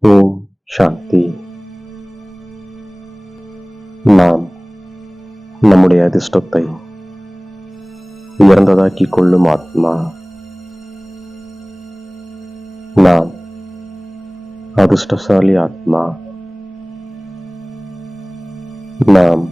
ஓம் சாந்தி. நாம் நம்முடைய அதிர்ஷ்டத்தை உயர்ந்ததாக்கிக் கொள்ளும் ஆத்மா. நாம் அதிர்ஷ்டசாலி ஆத்மா. நாம்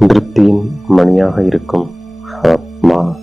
திருப்தியின் மணியாக இருக்கும் ஆத்மா.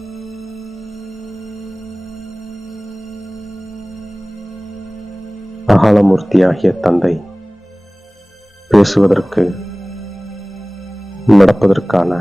மூர்த்தியாகிய தந்தை பேசுவதற்கு நடப்பதற்கான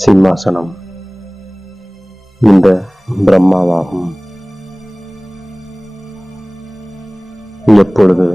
சிம்மாசனம் இந்த பிரம்மாவாகும். எப்பொழுது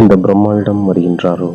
இந்த பிரம்மாவிடம் வருகின்றாரோ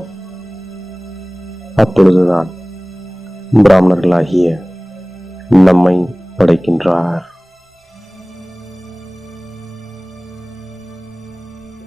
அப்பொழுதுதான் பிராமணர்களாகிய நம்மை படைக்கின்றார்.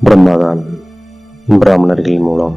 பிரம்மாதான் பிராமணர்கள் மூலம்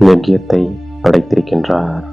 யஜ்யத்தை படைத்திருக்கின்றார்.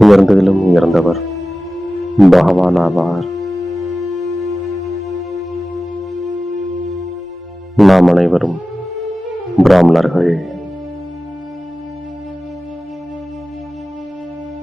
உயர்ந்ததிலும் உயர்ந்தவர் பகவான் ஆவார் நாம் அனைவரும் பிராமணர்கள்.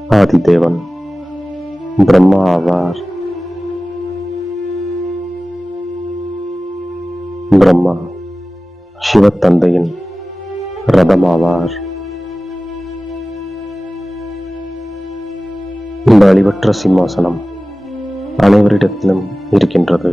ஆதிதேவன் பிரம்மா ஆவார். பிரம்மா சிவத்தந்தையின் ரதமாவார். இந்த அழிவற்ற சிம்மாசனம் அனைவரிடத்திலும் இருக்கின்றது.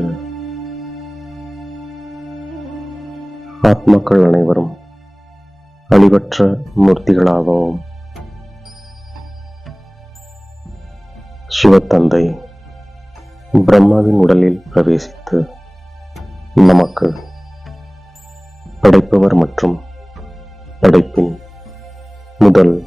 ஆத்மாக்கள் அனைவரும் அழிவற்ற மூர்த்திகளாகவும் சிவத்தந்தை பிரம்மாவின் உடலில் பிரவேசித்து நமக்கு படைப்பவர் மற்றும் படைப்பின் முதல்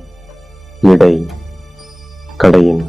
இடை கடையின்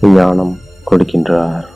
ஞானம் கொடுக்கின்றார்.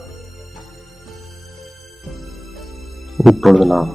இப்பொழுது நாம்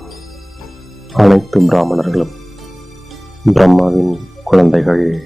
அனைத்து பிராமணர்களும் பிரம்மாவின் குழந்தைகள்.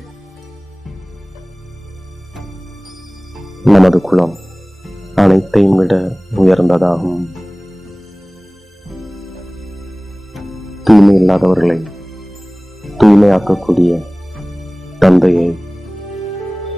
நமது குலம் அனைத்தையும் விட உயர்ந்ததாகும். தூய்மை இல்லாதவர்களை தூய்மையாக்கக்கூடிய தந்தையை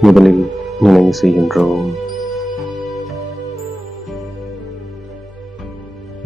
முதலில் நினைவு செய்கின்றோம்.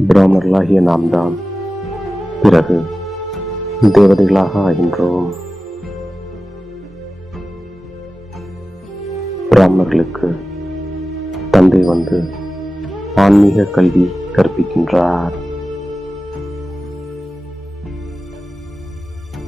பிராமணர்களாகிய நாம் தான் பிறகு தேவதைகளாக ஆகின்றோம். பிராமணர்களுக்கு தந்தை வந்து ஆன்மீக கல்வி கற்பிக்கின்றார்.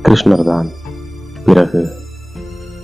கிருஷ்ணர் தான் பிறகு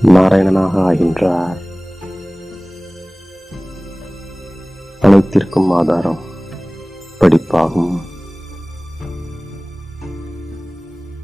நாராயணனாக ஆகின்றார். அனைத்திற்கும் ஆதாரம் படிப்பாகும்.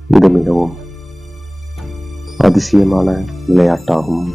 இது மிகவும் அதிசயமான விளையாட்டாகும்.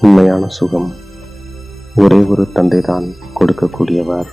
உண்மையான சுகம் ஒரே ஒரு தந்தைதான் கொடுக்கக்கூடியவர்.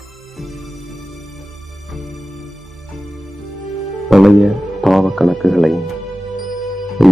பாவ கணக்குகளை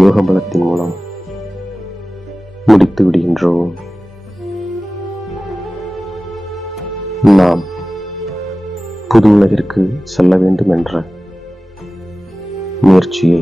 யோக பலத்தின் மூலம் முடித்து விடுகின்றோம். நாம் புது உலகிற்கு செல்ல வேண்டும் என்ற முயற்சியை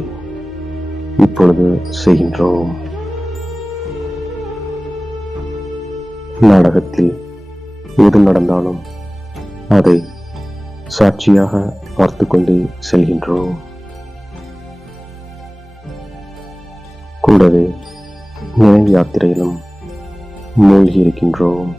இப்பொழுது செய்கின்றோம். நாடகத்தில் எது நடந்தாலும் அதை சாட்சியாக பார்த்து கொண்டே செல்கின்றோம். கூடவே நினைவு யாத்திரையிலும் மூழ்கி இருக்கின்றோம்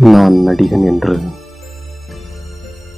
நான் நடிகன் என்று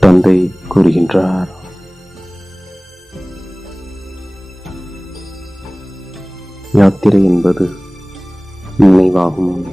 தந்தை கூறுகின்றார். யாத்திரை என்பது நினைவாகும்.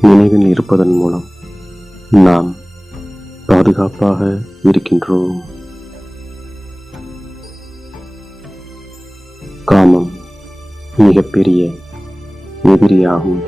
நினைவில் இருப்பதன் மூலம் நாம் பாதுகாப்பாக இருக்கின்றோம். காமம் மிகப்பெரிய எதிரியாகும்.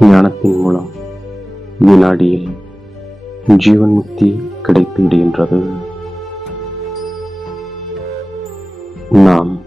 ஞானத்தின் மூலம் வினாடியில் ஜீவன் முக்தி கிடைத்து விடுகின்றது நாம்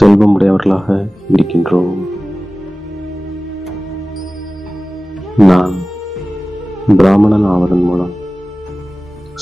செல்வமுடையவர்களாக இருக்கின்றோம். பிராமணன் ஆவதன் மூலம்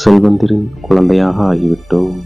செல்வந்தரின் குழந்தையாக ஆகிவிட்டோம்.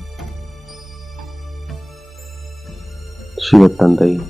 சிவத்தந்தை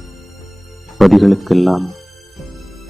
பதிகளுக்கெல்லாம்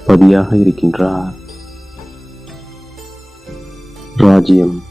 பதியாக இருக்கின்றார். ராஜ்யம்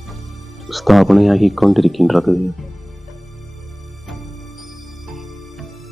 ஸ்தாபனையாகிக் கொண்டிருக்கின்றது.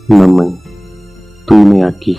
நம்மை தூய்மையாக்கி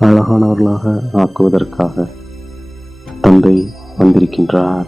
அழகானவர்களாக ஆக்குவதற்காக தந்தை வந்திருக்கின்றார்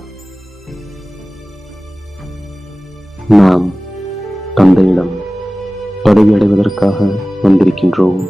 நாம் தந்தையிடம் பதவி அடைவதற்காக வந்திருக்கின்றோம்.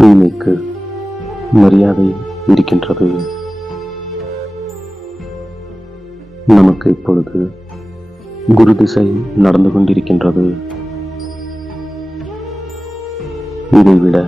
தூய்மைக்கு மரியாதை இருக்கின்றது. நமக்கு இப்பொழுது குரு திசை நடந்து கொண்டிருக்கின்றது. இதைவிட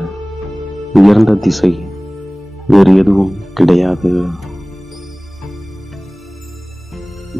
உயர்ந்த திசை வேறு எதுவும் கிடையாது.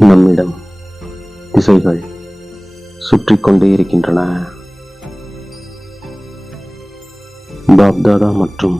நம்மிடம் திசைகள் சுற்றி கொண்டே இருக்கின்றன. பாப்தாதா மற்றும்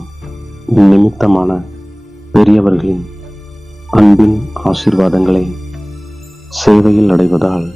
நிமித்தமான பெரியவர்களின் அன்பின் ஆசீர்வாதங்களை சேவையில் அடைவதால்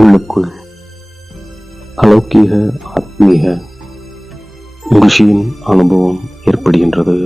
உள்ளுக்குள் அலௌக்கிக ஆத்மீக குஷியின் அனுபவம் ஏற்படுகின்றது.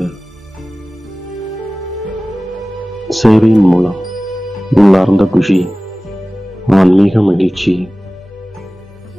சேவையின் மூலம் உள்ளார்ந்த குஷி ஆன்மீக மகிழ்ச்சி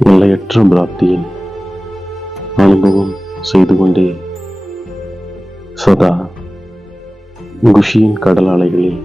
எல்லையற்ற பிராப்தியின் அனுபவம் செய்து கொண்டே சதா குஷியின் கடல் அலைகளில்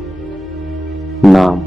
நாம்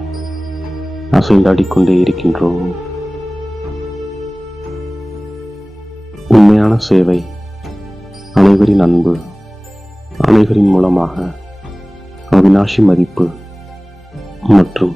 அசைந்தாடிக்கொண்டே இருக்கின்றோம். உண்மையான சேவை அனைவரின் அன்பு அனைவரின் மூலமாக அவினாஷி மதிப்பு மற்றும்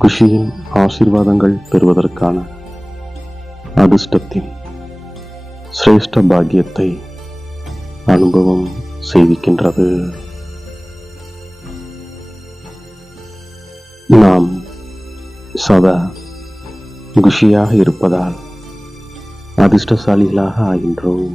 குஷியின் ஆசீர்வாதங்கள் பெறுவதற்கான அதிர்ஷ்டத்தின் சிரேஷ்ட பாக்கியத்தை அனுபவம் செய்விக்கின்றது. நாம் சதா குஷியாக இருப்பதால் அதிர்ஷ்டசாலிகளாக ஆகின்றோம்.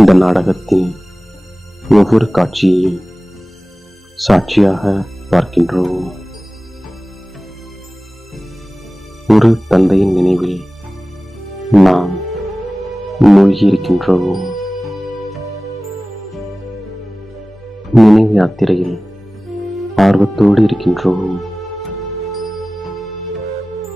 இந்த நாடகத்தின் ஒவ்வொரு காட்சியையும் சாட்சியாக பார்க்கின்றோம். ஒரு தந்தையின் நினைவில் நாம் மூழ்கியிருக்கின்றோம். நினைவு யாத்திரையில் ஆர்வத்தோடு இருக்கின்றோம்.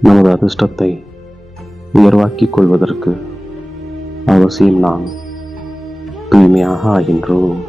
நமது அதிர்ஷ்டத்தை உயர்வாக்கிக் கொள்வதற்கு அவசியம் நாம் தூய்மையாக ஆகின்றோம்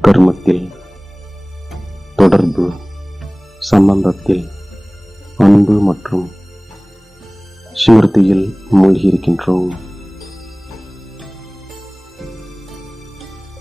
கர்மத்தில் தொடர்பு சம்பந்தத்தில் அன்பு மற்றும் ஸ்மிருதியில் மூழ்கியிருக்கின்றோம்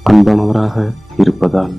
அன்பானவராக இருப்பதால்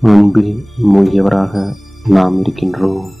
அன்பில் மூழ்கியவராக நாம் இருக்கின்றோம்.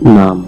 நாம்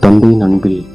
தந்தையின் அன்பில்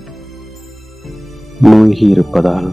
மூழ்கி இருப்பதால்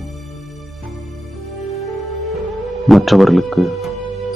மற்றவர்களுக்கு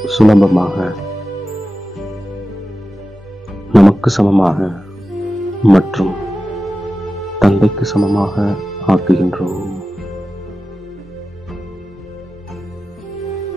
சுலபமாக நமக்கு சமமாக மற்றும் தந்தைக்கு சமமாக ஆக்குகின்றோம்.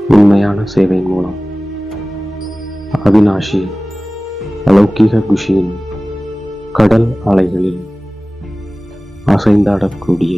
உண்மையான சேவை மூலம் அவினாஷி அலௌகிக குஷியின் கடல் அலைகளில் அசைந்தாடக்கூடிய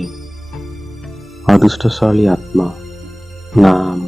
அதிர்ஷ்டசாலி ஆத்மா நாம்.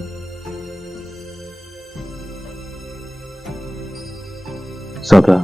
சதா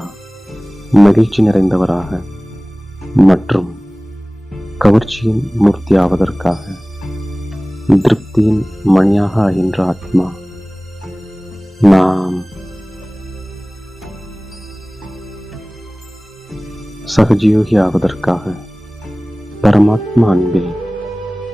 மகிழ்ச்சி நிறைந்தவராக மற்றும் கவர்ச்சியின் மூர்த்தி ஆவதற்காக திருப்தியின் மணியாக ஆகின்ற ஆத்மா நாம். சகஜயோகி ஆவதற்காக பரமாத்மா அன்பில்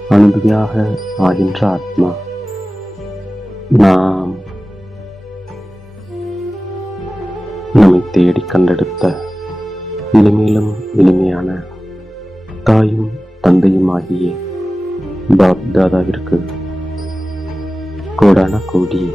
அனுபவியாக ஆகின்ற ஆத்மா. நாம் நம்மை தேடி கண்டெடுத்த இனிமேலும் இனிமையான தாயும் தந்தையுமாகிய பாப்தாதாவிற்கு கோடான கோடி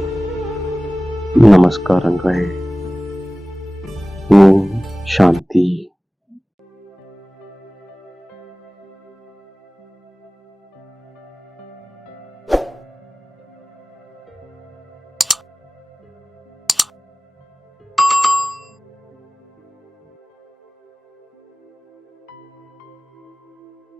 நமஸ்காரங்கள். ஓம் சாந்தி.